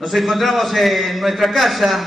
Nos encontramos en nuestra casa,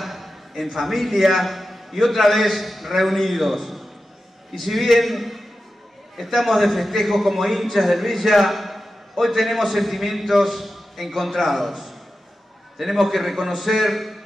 en familia y otra vez reunidos. Y si bien estamos de festejo como hinchas del Villa, hoy tenemos sentimientos encontrados. Tenemos que reconocer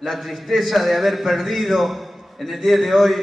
la tristeza de haber perdido en el día de hoy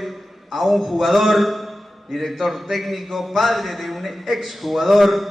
a un jugador, director técnico, padre de un exjugador.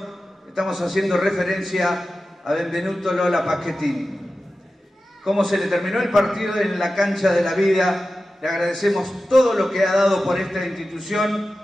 Estamos haciendo referencia a Benvenuto Lola Paquetín. Como se le terminó el partido en la cancha de la vida, le agradecemos todo lo que ha dado por esta institución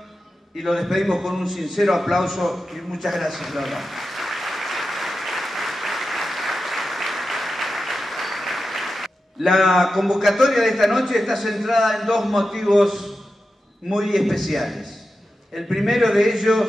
y lo despedimos con un sincero aplauso y muchas gracias, Lola. La convocatoria de esta noche está centrada en dos motivos muy especiales. El primero de ellos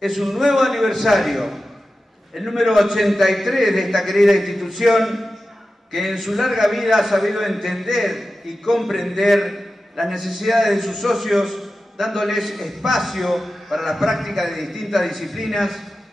es un nuevo aniversario, el número 83 de esta querida institución que en su larga vida ha sabido entender y comprender las necesidades de sus socios, dándoles espacio para la práctica de distintas disciplinas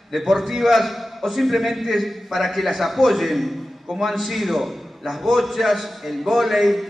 deportivas o simplemente para que las apoyen, como han sido las bochas, el vóley,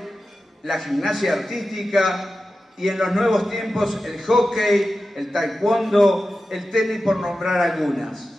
la gimnasia artística y en los nuevos tiempos el hockey, el taekwondo, el tenis, por nombrar algunas.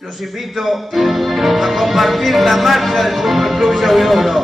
Los invito a compartir la marcha del Fútbol Club Villaviolo.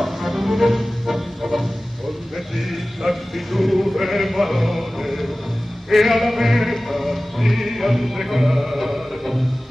Con decisa actitud de valores que a la meta hacían llegar,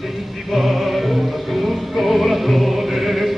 intimaron a sus corazones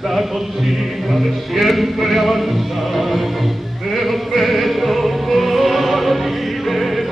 la consigna de siempre avanzar, de los besos volantines,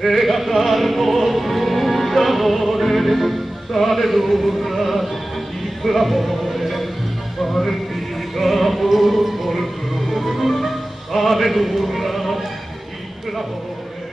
de gastar con sus amores, sale luna y clamores, partida por cruz, sale luna y clamores,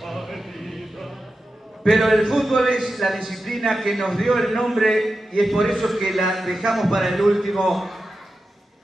partida Pero el fútbol es la disciplina que nos dio el nombre y es por eso que la dejamos para el último.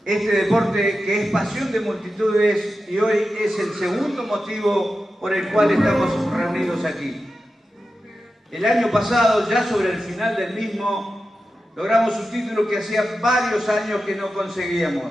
Este deporte que es pasión de multitudes y hoy es el segundo motivo por el cual estamos reunidos aquí. El año pasado, ya sobre el final del mismo, logramos un título que hacía varios años que no conseguíamos,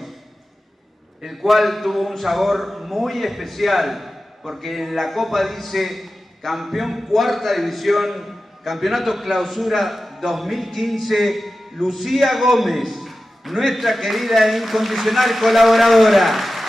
el cual tuvo un sabor muy especial, porque en la copa dice campeón cuarta división, campeonato clausura 2015, Lucía Gómez, nuestra querida e incondicional colaboradora.